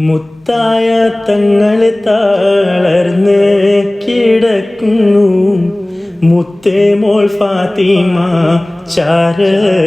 മുത്തായ തങ്ങൾ താളർന്ന് കിടക്കുന്നു. മുത്തേ മോൾ ഫാത്തിമ ചാരത്തിരിക്കുന്നു.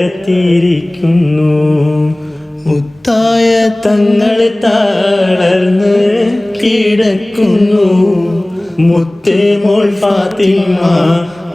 മുത്തായ തങ്ങൾ താളർന്ന് കിടക്കുന്നു. മുത്തേ മോൾ ഫാത്തിമ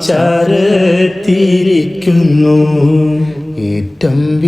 ചാരത്തിരിക്കുന്നു. ഏറ്റം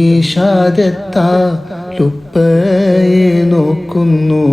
വിഷാദത്താലുപ്പയെ നോക്കുന്നു.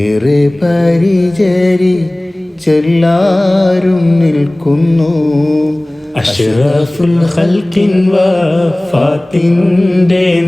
ഏറെ പരിചരി ചെല്ലാരും നിൽക്കുന്നു. അഷ്റഫുൽ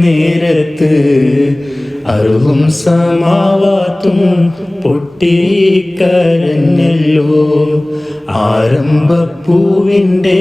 നേരത്ത് അറിവും സമാവാത്തും പൊട്ടിക്കരഞ്ഞല്ലോ ആരംഭപ്പൂവിന്റെ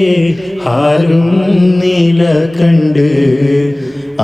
ഹാലും നില കണ്ട്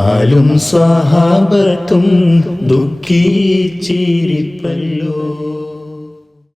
ആലും സ്വഹാപത്തും ദുഃഖിച്ചിരിപ്പല്ലോ.